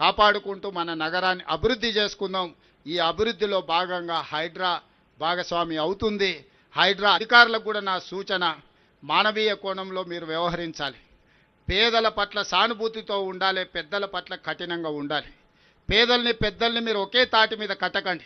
కాపాడుకుంటూ మన నగరాన్ని అభివృద్ధి చేసుకుందాం. ఈ అభివృద్ధిలో భాగంగా హైడ్రా భాగస్వామి అవుతుంది. హైడ్రా అధికారులకు కూడా నా సూచన మానవీయ కోణంలో మీరు వ్యవహరించాలి. పేదల పట్ల సానుభూతితో ఉండాలి పెద్దల పట్ల కఠినంగా ఉండాలి. పేదల్ని పెద్దల్ని మీరు ఒకే తాటి మీద కట్టకండి.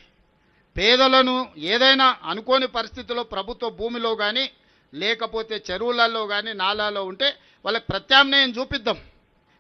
పేదలను ఏదైనా అనుకోని పరిస్థితుల్లో ప్రభుత్వ భూమిలో కానీ లేకపోతే చెరువులలో కానీ నాలాలో ఉంటే వాళ్ళకి ప్రత్యామ్నాయం చూపిద్దాం.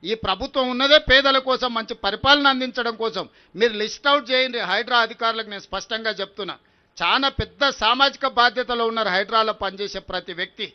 ఈ ప్రభుత్వం ఉన్నదే పేదల కోసం మంచి పరిపాలన అందించడం కోసం. మీరు లిస్ట్ అవుట్ చేయండి. హైడ్రా అధికారులకు నేను స్పష్టంగా చెప్తున్నా. చాలా పెద్ద సామాజిక బాధ్యతలో ఉన్నారు హైడ్రాలో పనిచేసే ప్రతి వ్యక్తి.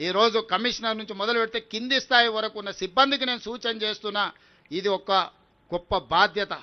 ఈరోజు కమిషనర్ నుంచి మొదలు పెడితే కింది స్థాయి వరకు ఉన్న సిబ్బందికి నేను సూచన చేస్తున్నా ఇది ఒక గొప్ప బాధ్యత.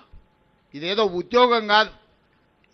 ఇదేదో ఉద్యోగం కాదు.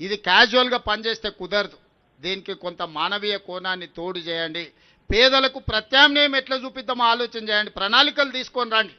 ఇది క్యాజువల్గా పనిచేస్తే కుదరదు. దీనికి కొంత మానవీయ కోణాన్ని తోడు చేయండి. పేదలకు ప్రత్యామ్నాయం ఎట్లా చూపిద్దామో ఆలోచన చేయండి. ప్రణాళికలు తీసుకొని రండి.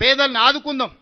పేదల్ని ఆదుకుందాం.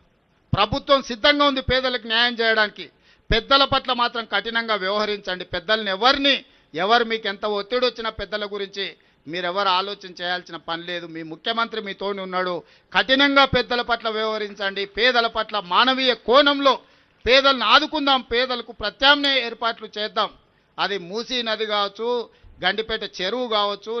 ప్రభుత్వం సిద్ధంగా ఉంది పేదలకు న్యాయం చేయడానికి. పెద్దల పట్ల మాత్రం కఠినంగా వ్యవహరించండి. పెద్దల్ని ఎవరిని ఎవరు మీకు ఎంత ఒత్తిడి వచ్చినా పెద్దల గురించి మీరెవరు ఆలోచన చేయాల్సిన పని లేదు. మీ ముఖ్యమంత్రి మీతోని ఉన్నాడు. కఠినంగా పెద్దల పట్ల వ్యవహరించండి. పేదల పట్ల మానవీయ కోణంలో పేదలను ఆదుకుందాం. పేదలకు ప్రత్యామ్నాయ ఏర్పాట్లు చేద్దాం. అది మూసీ నది కావచ్చు గండిపేట చెరువు కావచ్చు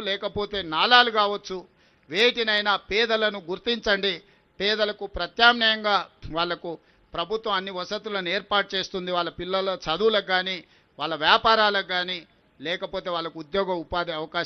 లేకపోతే నాలాలు కావచ్చు. వేటినైనా పేదలను గుర్తించండి. పేదలకు ప్రత్యామ్నాయంగా వాళ్ళకు ప్రభుత్వం అన్ని వసతులను ఏర్పాటు చేస్తుంది. వాళ్ళ పిల్లల చదువులకు కానీ వాళ్ళ వ్యాపారాలకు కానీ లేకపోతే వాళ్ళకు ఉద్యోగ ఉపాధి అవకాశాలు